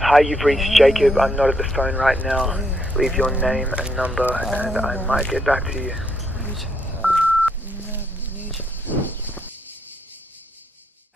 Hi, you've reached Jacob. I'm not at the phone right now. Leave your name and number, and I might get back to you.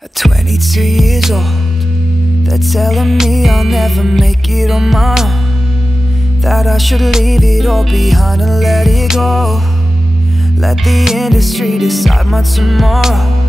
At 22 years old, they're telling me I'll never make it on my own. That I should leave it all behind and let it go. Let the industry decide my tomorrow.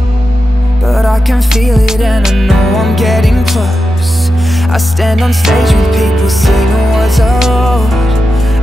But I can feel it and I know I'm getting close. I stand on stage with people singing words I.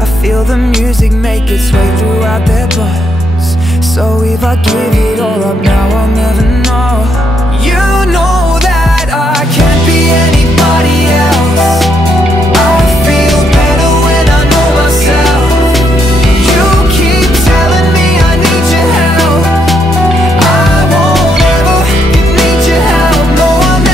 I feel the music make its way throughout their bones. So if I give it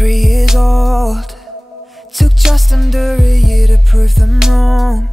23 years old, took just under a year to prove them wrong.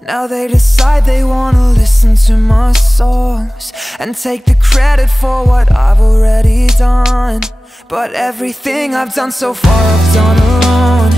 Now they decide they wanna listen to my songs and take the credit for what I've already done. But everything I've done so far, I've done alone.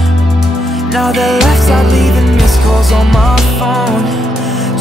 Now they're left out leaving missed calls on my phone.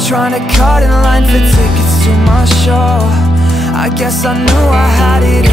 Trying to cut in line for tickets to my show. I guess I knew I had it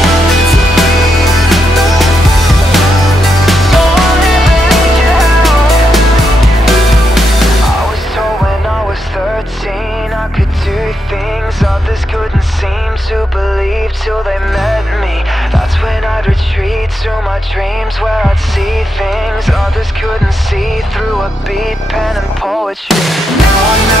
to believe till they met me. That's when I'd retreat to my dreams where I'd see things others couldn't see through a beat, pen, and poetry. Now I